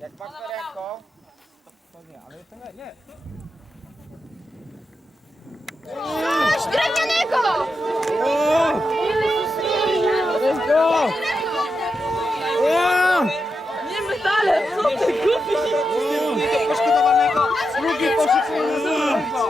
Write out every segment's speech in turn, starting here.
Jak machę ręką, to nie, ale to nie, nie. Coś drewnianego! Nie metale, co ty głupi? Poszkodowanego, drugi poszukującego.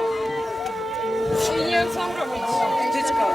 I nie wiem co mam robić. Wtyczka.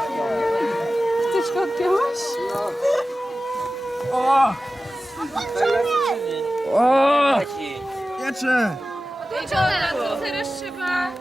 Wtyczka odpięłaś? O! O! Jecze! Dobra, to teraz trzeba...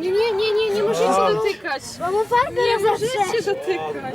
Nie, nie, nie, nie, nie możecie dotykać. Mamo, farbę Nie możecie dotykać.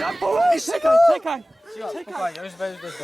Ja połóż! Czekaj, czekaj! Czekaj, już będziesz.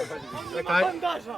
Czekaj.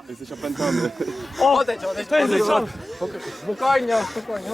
Jesteś opętany. Odejdź, odejdź, to jest Spokojnie, spokojnie.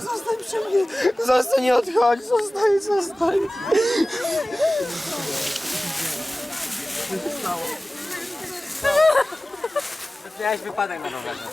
Zostań przy mnie. Zostań, nie odchodź. Zostań, zostań. Miałeś wypadek na rowerze.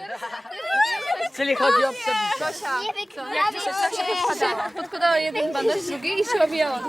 Czyli chodzi o przebicie. Nie wykradaj Podkładała jeden bandaż, drugi i się obijała.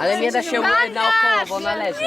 Ale nie da się naokoło, bo ona leży.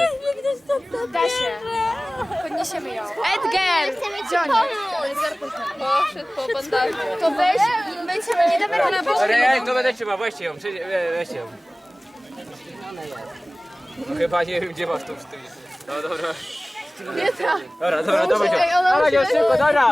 Da się. Podniesiemy ją. Edgar! Chcemy ci pomóc. Poszedł po bandażu. To weź, weź, nie damy na bok. Ej, to będę trzymał, weźcie ją, we- weźcie ją. No chyba nie wiem, gdzie masz tą sztylię. No dobra. Nie ta. Dobra, dobra, dobra. Ej, ona Dawaj, musi- szybko, dobra.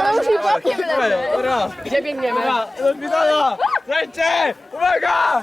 Ona musi bokiem leżeć. Dobra. Gdzie biegniemy? Dobra, do szpitala! Lećcie! Uwaga!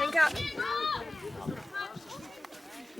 Ręka.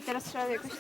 I teraz trzeba jakoś to...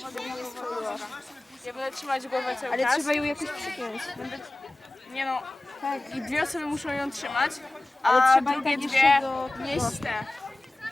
Żeby nie spadła. Ja będę trzymać głowę cały Ale czas. trzeba ją jakoś przypiąć. Będę... Nie no. Tak. I dwie osoby muszą ją trzymać. Ale a trzeba i drugie tak dwie jeszcze do- nieść te.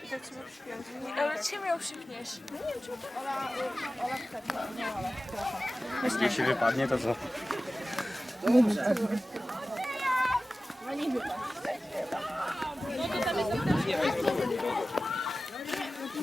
I tak trzeba przypiąć. Nie, Ale czym ją przypniesz? No nie wiem, czemu to... Ola,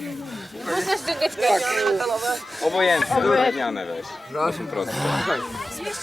Jeśli wypadnie, to co? Obojętne, drewniane weź. Proszę, prosto.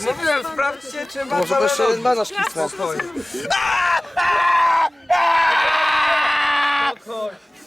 Mówiłem, sprawdźcie, czy ma Może jeszcze jeden banasz kisnę. Spokojnie.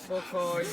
Spokojnie.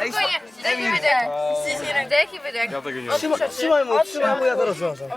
Ej, Jaki wydech? Jaki wydech? Ja tego nie Trzymaj mu, trzymaj mu, ja to rozwiążę.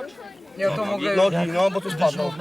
Nie, to mogę... Nogi, no, bo tu spadną.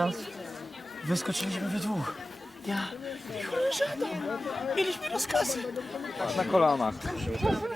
Wyskoczyliśmy we dwóch. Ja i koleżana. Mieliśmy rozkazy. Na kolanach.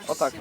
O tak.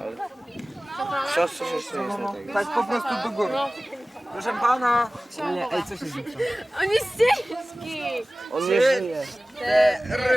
Siostrze, siostrze jest na tego. Tak po prostu do góry. Proszę pana. Nie, ej, co się dzieje? On jest ciężki! On nie żyje.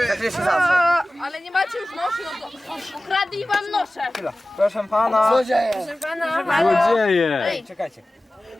Zakryje się zawsze. Ale nie macie już noszy, no to ukradli wam nosze. Chwila. Proszę pana. Co dzieje? Proszę pana. Złodzieje! Ej, czekajcie.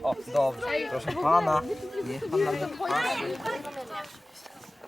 O, dobrze. Proszę pana. Niech pan na mnie patrzy.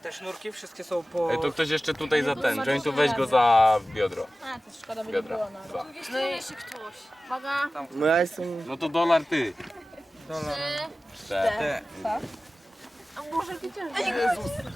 Te sznurki wszystkie są po... Ej, to ktoś jeszcze tutaj za ten. Jointu weź go za biodro. A, to szkoda by Biodra. Dwa. No i jeszcze ktoś. Uwaga. No ja jestem... No to dolar ty. Cztery. A może ciężki?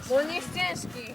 Bo on jest ciężki.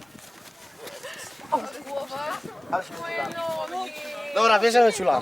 O, głowa. Moje nogi. Dobra, bierzemy ciula.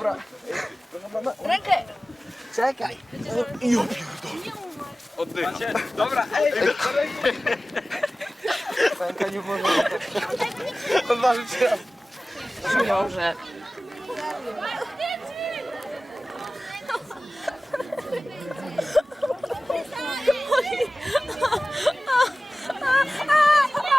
Rękę. Czekaj. Oddycha. Dobra, ej. Pęka nie może. Odważyć się raz. Może.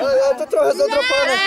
Ale to trochę zadrapane.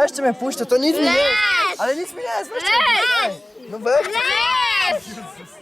Weźcie mnie, puśćcie, to nic mi nie jest. Ale nic mi nie jest, weźcie mnie. No weźcie. Gwiazdki!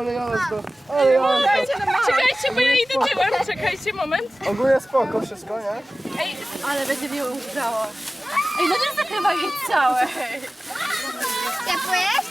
Ale jazda, ale jazda. Czekajcie, bo ja idę tyłem. Czekajcie, moment. Ogólnie spoko wszystko, nie? Ej, ale będzie mi udało. Ej, no nie zakrywaj jej całe. Ciepło jest?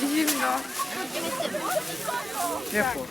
Zimno. Ciepło.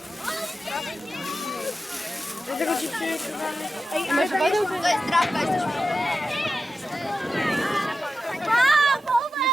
Ej, ale to jest, trawka, jesteśmy.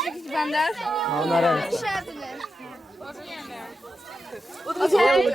Jakiś bandaż? No na ręce.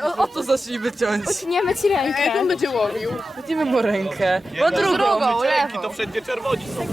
O, o to zacznijmy ciąć. Utniemy ci rękę. Jak on będzie łowił? Wytniemy mu rękę. Bo drugą. Drugą, lewą. To wszędzie czerwoni są.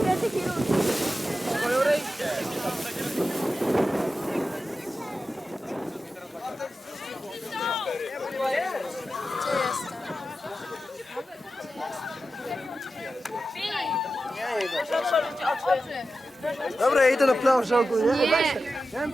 Dobra, ja idę na plażę ogólnie. Nie. Ten,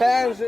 fans.